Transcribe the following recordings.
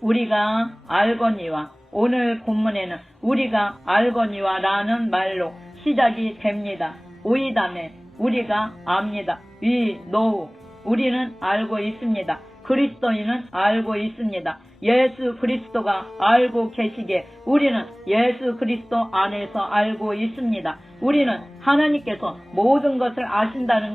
우리가 알거니와 오늘 본문에는 우리가 알거니와 라는 말로 시작이 됩니다. 오이담에 우리가 압니다. 위, 노우. 우리는 알고 있습니다. 그리스도인은 알고 있습니다. 예수 그리스도가 알고 계시기에 우리는 예수 그리스도 안에서 알고 있습니다. 우리는 하나님께서 모든 것을 아신다는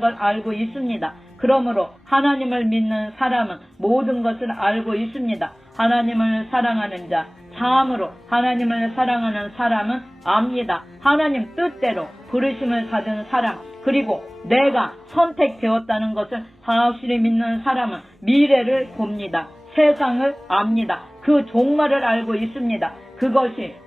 걸 알고 있습니다. 그러므로 하나님을 믿는 사람은 모든 것을 알고 있습니다. 하나님을 사랑하는 자, 참으로 하나님을 사랑하는 사람은 압니다. 하나님 뜻대로 부르심을 받은 사람, 그리고 내가 선택되었다는 것을 확실히 믿는 사람은 미래를 봅니다. 세상을 압니다. 그 종말을 알고 있습니다. 그것이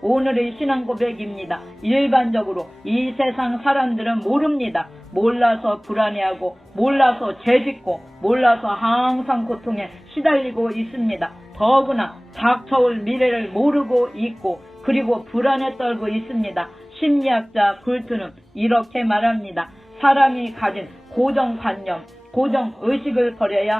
오늘의 신앙 고백입니다. 일반적으로 이 세상 사람들은 모릅니다. 몰라서 불안해하고 몰라서 죄짓고 몰라서 항상 고통에 시달리고 있습니다. 더구나 닥쳐올 미래를 모르고 있고 그리고 불안에 떨고 있습니다. 심리학자 굴트는 이렇게 말합니다. 사람이 가진 고정관념, 고정의식을 버려야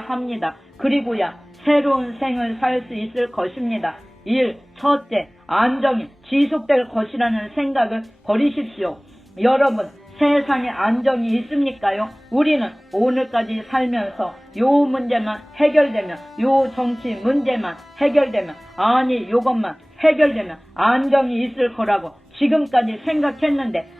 합니다. 그리고야 새로운 생을 살 수 있을 것입니다. 1. 첫째, 안정이 지속될 것이라는 생각을 버리십시오. 여러분, 세상에 안정이 있습니까요? 우리는 오늘까지 살면서 요 문제만 해결되면, 요 정치 문제만 해결되면, 아니, 요것만 해결되면 안정이 있을 거라고 지금까지 생각했는데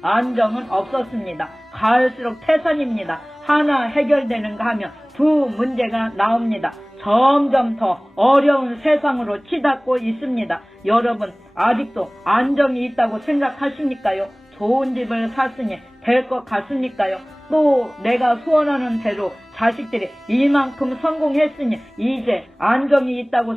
안정은 없었습니다. 갈수록 태산입니다. 하나 해결되는가 하면 두 문제가 나옵니다. 점점 더 어려운 세상으로 치닫고 있습니다. 여러분 아직도 안정이 있다고 생각하십니까요? 좋은 집을 샀으니 될 것 같습니까요? 또 내가 소원하는 대로 자식들이 이만큼 성공했으니 이제 안정이 있다고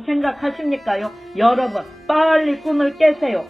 생각하십니까요? 여러분 빨리 꿈을 깨세요.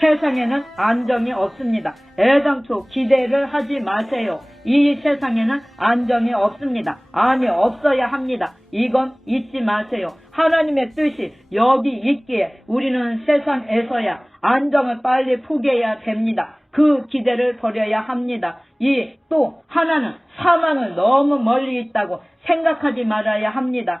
세상에는 안정이 없습니다. 애당초 기대를 하지 마세요. 이 세상에는 안정이 없습니다. 아니 없어야 합니다. 이건 잊지 마세요. 하나님의 뜻이 여기 있기에 우리는 세상에서야 안정을 빨리 포기해야 됩니다. 그 기대를 버려야 합니다. 이또 하나는 사망을 너무 멀리 있다고 생각하지 말아야 합니다.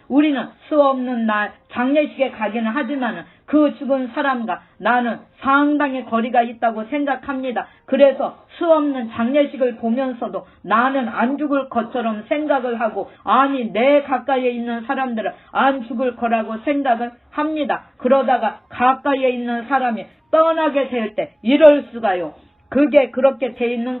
우리는 수 없는 날 장례식에 가기는 하지만 그 죽은 사람과 나는 상당히 거리가 있다고 생각합니다. 그래서 수 없는 장례식을 보면서도 나는 안 죽을 것처럼 생각을 하고 아니 내 가까이에 있는 사람들은 안 죽을 거라고 생각을 합니다. 그러다가 가까이에 있는 사람이 떠나게 될 때 이럴 수가요. 그게 그렇게 돼 있는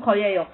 거예요.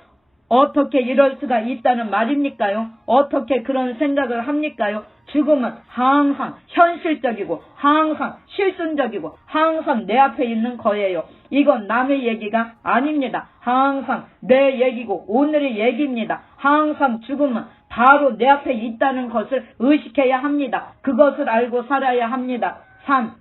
어떻게 이럴 수가 있다는 말입니까요? 어떻게 그런 생각을 합니까요? 죽음은 항상 현실적이고 항상 실순적이고 항상 내 앞에 있는 거예요. 이건 남의 얘기가 아닙니다. 항상 내 얘기고 오늘의 얘기입니다. 항상 죽음은 바로 내 앞에 있다는 것을 의식해야 합니다. 그것을 알고 살아야 합니다. 3.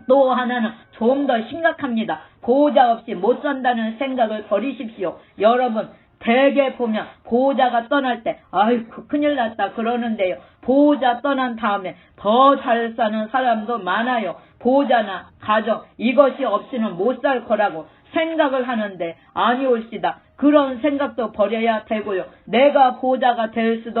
또 하나는 좀 더 심각합니다. 보호자 없이 못 산다는 생각을 버리십시오. 여러분, 대개 보면 보호자가 떠날 때 아이고 큰일 났다 그러는데요. 보호자 떠난 다음에 더 잘 사는 사람도 많아요. 보호자나 가정 이것이 없이는 못 살 거라고 생각을 하는데 아니올시다. 그런 생각도 버려야 되고요. 내가 보호자가 될 수도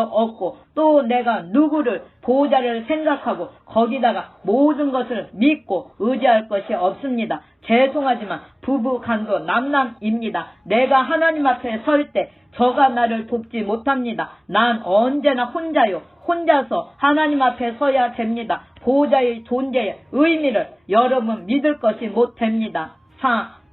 없고 또 내가 누구를 보호자를 생각하고 거기다가 모든 것을 믿고 의지할 것이 없습니다. 죄송하지만 부부 간도 남남입니다. 내가 하나님 앞에 설 때 저가 나를 돕지 못합니다. 난 언제나 혼자요. 혼자서 하나님 앞에 서야 됩니다. 보호자의 존재의 의미를 여러분 믿을 것이 못 됩니다. 4.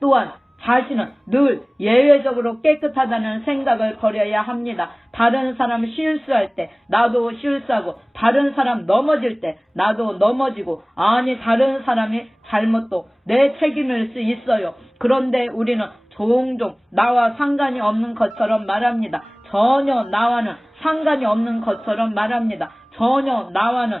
또한 자신은 늘 예외적으로 깨끗하다는 생각을 버려야 합니다. 다른 사람 실수할 때 나도 실수하고 다른 사람 넘어질 때 나도 넘어지고 아니 다른 사람이 잘못도 내 책임일 수 있어요. 그런데 우리는 종종 나와 상관이 없는 것처럼 말합니다. 전혀 나와는 상관이 없는 것처럼 말합니다. 전혀 나와는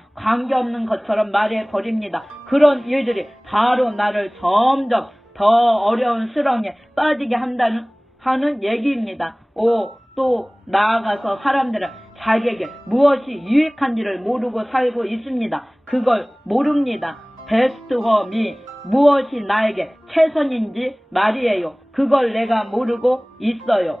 관계없는 것처럼 말해 버립니다. 그런 일들이 바로 나를 점점 더 어려운 수렁에 빠지게 한다는 하는 얘기입니다. 오, 또 나아가서 사람들은 자기에게 무엇이 유익한지를 모르고 살고 있습니다. 그걸 모릅니다. 베스트 홈이 무엇이 나에게 최선인지 말이에요. 그걸 내가 모르고 있어요.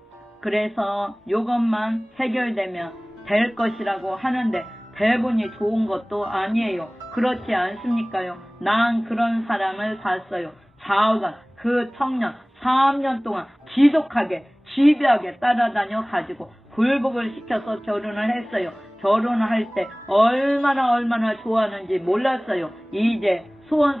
그래서 이것만 해결되면 될 것이라고 하는데 대본이 좋은 것도 아니에요. 그렇지 않습니까요? 난 그런 사람을 봤어요. 좌우가 그 청년 3년 동안 지독하게 집요하게 따라다녀 가지고 굴복을 시켜서 결혼을 했어요. 결혼을 할때 얼마나 얼마나 좋아하는지 몰랐어요. 이제 소원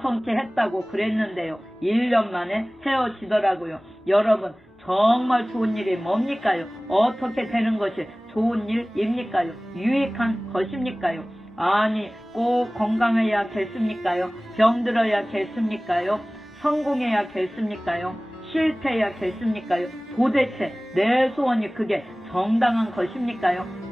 성취했다고 그랬는데요. 1년 만에 헤어지더라고요. 여러분 정말 좋은 일이 뭡니까요? 어떻게 되는 것이 좋은 일입니까요? 유익한 것입니까요? 아니 꼭 건강해야겠습니까요? 병들어야겠습니까요? 성공해야겠습니까요? 실패해야겠습니까요? 도대체 내 소원이 그게 정당한 것입니까요?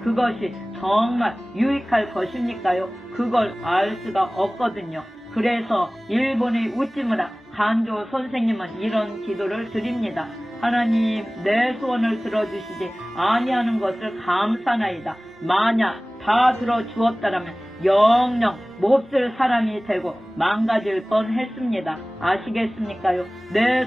그것이 정말 유익할 것입니까요? 그걸 알 수가 없거든요. 그래서 일본의 우찌무라 간조 선생님은 이런 기도를 드립니다. 하나님 내 소원을 들어주시지 아니하는 것을 감사나이다. 만약 다 들어주었다라면 영영 몹쓸 사람이 되고 망가질 뻔했습니다. 아시겠습니까요? 내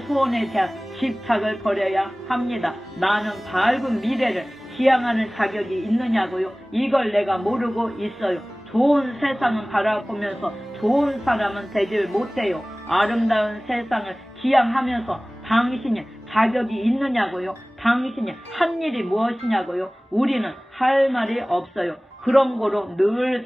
소원에 대한 집착을 버려야 합니다. 나는 밝은 미래를 지향하는 자격이 있느냐고요? 이걸 내가 모르고 있어요. 좋은 세상은 바라보면서 좋은 사람은 되질 못해요. 아름다운 세상을 지향하면서 당신이 자격이 있느냐고요? 당신이 한 일이 무엇이냐고요? 우리는 할 말이 없어요. 그런 거로 늘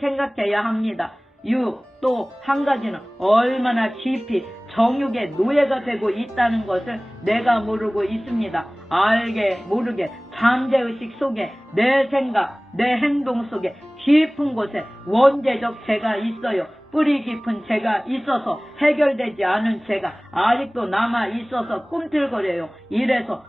생각해야 합니다. 6. 또 한 가지는 얼마나 깊이 정욕의 노예가 되고 있다는 것을 내가 모르고 있습니다. 알게 모르게 잠재의식 속에 내 생각, 내 행동 속에 깊은 곳에 원죄적 죄가 있어요. 뿌리 깊은 죄가 있어서 해결되지 않은 죄가 아직도 남아 있어서 꿈틀거려요. 이래서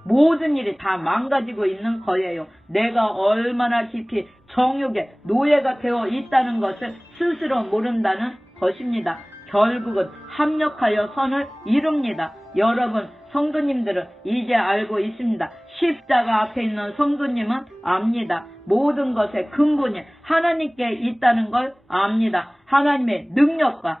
모든 일이 다 망가지고 있는 거예요. 내가 얼마나 깊이 정욕의 노예가 되어 있다는 것을 스스로 모른다는 것입니다. 결국은 합력하여 선을 이룹니다. 여러분, 성도님들은 이제 알고 있습니다. 십자가 앞에 있는 성도님은 압니다. 모든 것의 근본이 하나님께 있다는 걸 압니다. 하나님의 능력과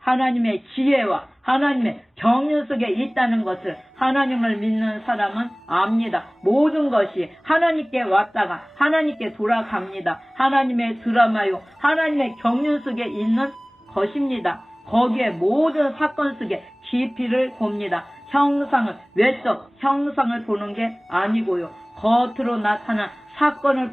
하나님의 지혜와 하나님의 경륜 속에 있다는 것을 하나님을 믿는 사람은 압니다. 모든 것이 하나님께 왔다가 하나님께 돌아갑니다. 하나님의 드라마요, 하나님의 경륜 속에 있는 것입니다. 거기에 모든 사건 속에 깊이를 봅니다. 형상을, 외적 형상을 보는 게 아니고요. 겉으로 나타난 사건을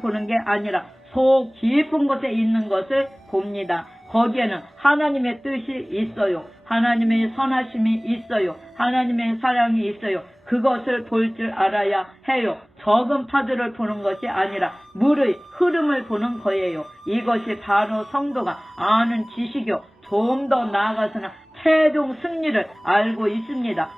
보는 게 아니라 속 깊은 곳에 있는 것을 봅니다. 거기에는 하나님의 뜻이 있어요. 하나님의 선하심이 있어요. 하나님의 사랑이 있어요. 그것을 볼 줄 알아야 해요. 적은 파도를 보는 것이 아니라 물의 흐름을 보는 거예요. 이것이 바로 성도가 아는 지식이요. 좀 더 나아가서는 최종 승리를 알고 있습니다.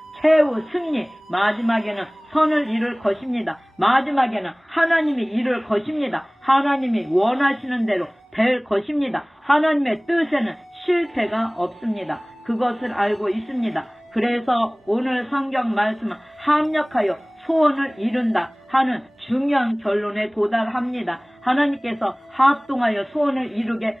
최후 승리, 마지막에는 선을 이룰 것입니다. 마지막에는 하나님이 이룰 것입니다. 하나님이 원하시는 대로 될 것입니다. 하나님의 뜻에는 실패가 없습니다. 그것을 알고 있습니다. 그래서 오늘 성경 말씀은 합력하여 소원을 이룬다 하는 중요한 결론에 도달합니다. 하나님께서 합동하여 소원을 이루게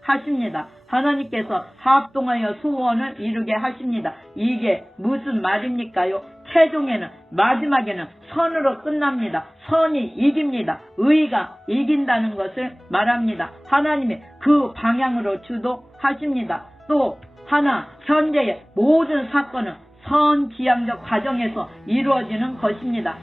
하십니다. 하나님께서 합동하여 소원을 이루게 하십니다. 이게 무슨 말입니까요? 최종에는 마지막에는 선으로 끝납니다. 선이 이깁니다. 의가 이긴다는 것을 말합니다. 하나님이 그 방향으로 주도하십니다. 또 하나 현재의 모든 사건은 선지향적 과정에서 이루어지는 것입니다.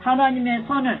하나님의 선을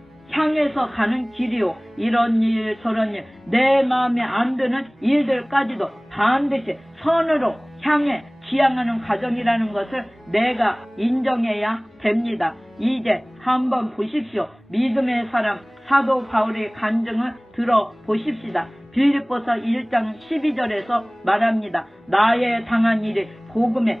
향해서 가는 길이요. 이런 일, 저런 일, 내 마음에 안 드는 일들까지도 반드시 선으로 향해 지향하는 과정이라는 것을 내가 인정해야 됩니다. 이제 한번 보십시오. 믿음의 사람 사도 바울의 간증을 들어 보십시다. 빌립보서 1장 12절에서 말합니다. 나의 당한 일이 복음의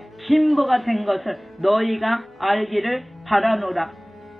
진보가 된 것을 너희가 알기를 바라노라.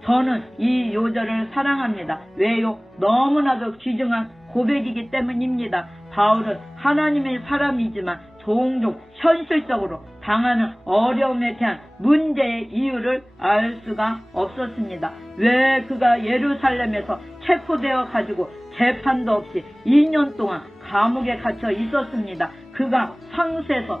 저는 이 요절을 사랑합니다. 왜요? 너무나도 귀중한 고백이기 때문입니다. 바울은 하나님의 사람이지만 종종 현실적으로 당하는 어려움에 대한 문제의 이유를 알 수가 없었습니다. 왜 그가 예루살렘에서 체포되어 가지고 재판도 없이 2년 동안 감옥에 갇혀 있었습니다. 그가 상수에서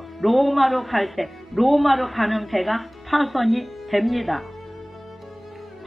로마로 갈 때 로마로 가는 배가 파선이 됩니다.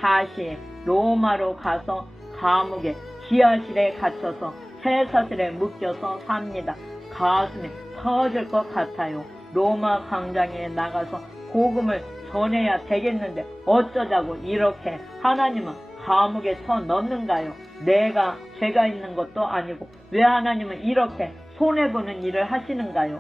다시 로마로 가서 감옥에 지하실에 갇혀서 쇠사슬에 묶여서 삽니다. 가슴 이 터질 것 같아요. 로마 광장에 나가서 복음을 전해야 되겠는데 어쩌자고 이렇게 하나님은 감옥에 쳐 넣는가요? 내가 죄가 있는 것도 아니고 왜 하나님은 이렇게 손해보는 일을 하시는가요?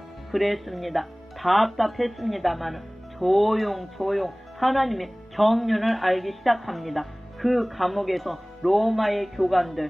그랬습니다. 답답했습니다만 조용 조용 하나님의 경륜을 알기 시작합니다. 그 감옥에서 로마의 교관들,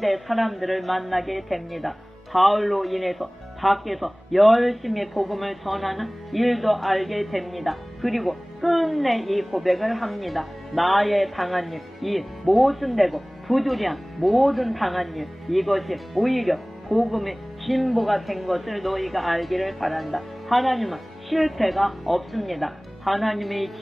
될 사람들을 만나게 됩니다. 바울로 인해서 밖에서 열심히 복음을 전하는 일도 알게 됩니다. 그리고 끝내 이 고백을 합니다. 나의 당한 일, 이 모순되고 부조리한 모든 당한 일, 이것이 오히려 복음의 진보가 된 것을 너희가 알기를 바란다. 하나님은 실패가 없습니다. 하나님의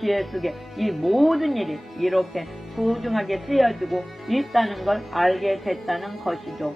지혜 속에 이 모든 일이 이렇게 소중하게 쓰여지고 있다는 걸 알게 됐다는 것이죠.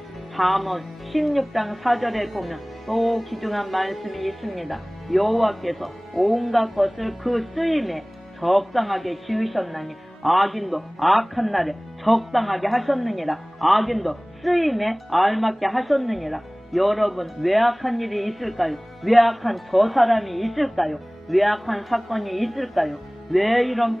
잠언 16장 4절에 보면 또 귀중한 말씀이 있습니다. 여호와께서 온갖 것을 그 쓰임에 적당하게 지으셨나니 악인도 악한 날에 적당하게 하셨느니라 악인도 쓰임에 알맞게 하셨느니라 여러분 외악한 일이 있을까요? 외악한 저 사람이 있을까요? 외악한 사건이 있을까요? 왜 이런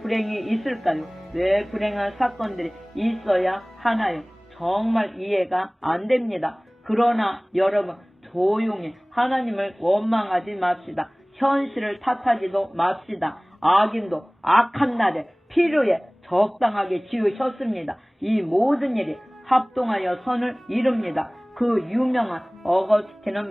불행이 있을까요? 왜 불행한 사건들이 있어야 하나요? 정말 이해가 안 됩니다. 그러나 여러분 조용히 하나님을 원망하지 맙시다. 현실을 탓하지도 맙시다. 악인도 악한 날에 필요에 적당하게 지으셨습니다. 이 모든 일이 합동하여 선을 이룹니다. 그 유명한 어거스틴은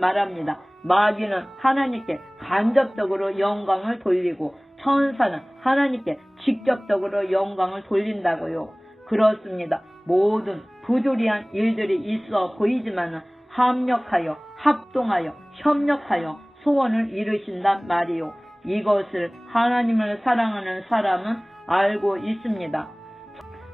말합니다. 마귀는 하나님께 간접적으로 영광을 돌리고 천사는 하나님께 직접적으로 영광을 돌린다고요. 그렇습니다. 모든 부조리한 일들이 있어 보이지만 합력하여 합동하여 협력하여 소원을 이루신단 말이요. 이것을 하나님을 사랑하는 사람은 알고 있습니다.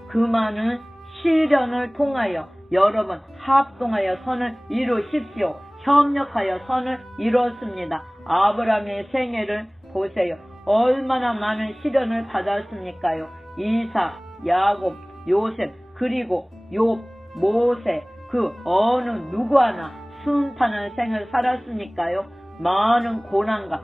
그 많은 시련을 통하여 여러분 합동하여 선을 이루십시오. 협력하여 선을 이뤘습니다. 아브라함의 생애를 보세요. 얼마나 많은 시련을 받았습니까요? 이사, 야곱, 요셉, 그리고 욥, 모세, 그 어느 누구 하나 순탄한 생을 살았으니까요. 많은 고난과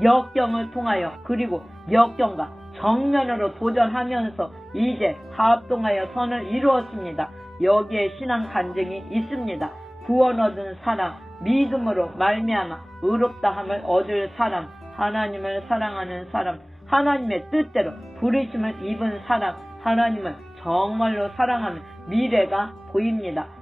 역경을 통하여 그리고 역경과 정면으로 도전하면서 이제 합동하여 선을 이루었습니다. 여기에 신앙 간증이 있습니다. 구원 얻은 사람, 믿음으로 말미암아 의롭다함을 얻을 사람, 하나님을 사랑하는 사람, 하나님의 뜻대로 부르심을 입은 사람, 하나님을 정말로 사랑하는 미래가 보입니다.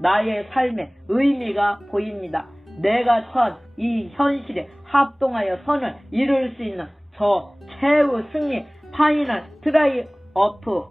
나의 삶의 의미가 보입니다. 내가 처한 이 현실에 합동하여 선을 이룰 수 있는 저 최후 승리 파이널 트라이 어프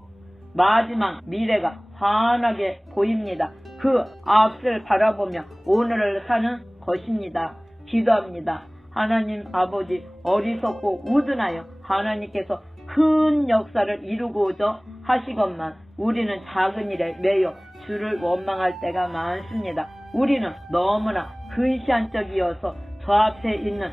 마지막 미래가 환하게 보입니다. 그 앞을 바라보며 오늘을 사는 것입니다. 기도합니다. 하나님 아버지 어리석고 우둔하여 하나님께서 큰 역사를 이루고자 하시건만 우리는 작은 일에 매여 주를 원망할 때가 많습니다. 우리는 너무나 근시안적이어서 저 앞에 있는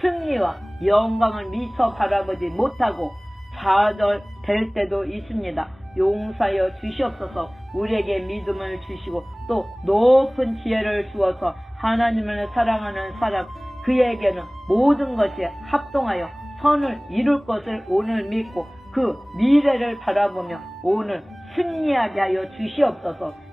승리와 영광을 미처 바라보지 못하고 좌절될 때도 있습니다. 용서하여 주시옵소서 우리에게 믿음을 주시고 또 높은 지혜를 주어서 하나님을 사랑하는 사람 그에게는 모든 것이 합동하여 선을 이룰 것을 오늘 믿고 그 미래를 바라보며 오늘 승리하게 하여 주시옵소서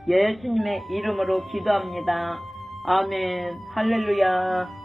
예수님의 이름으로 기도합니다. 아멘 할렐루야